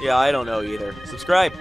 yeah, I don't know either. Subscribe.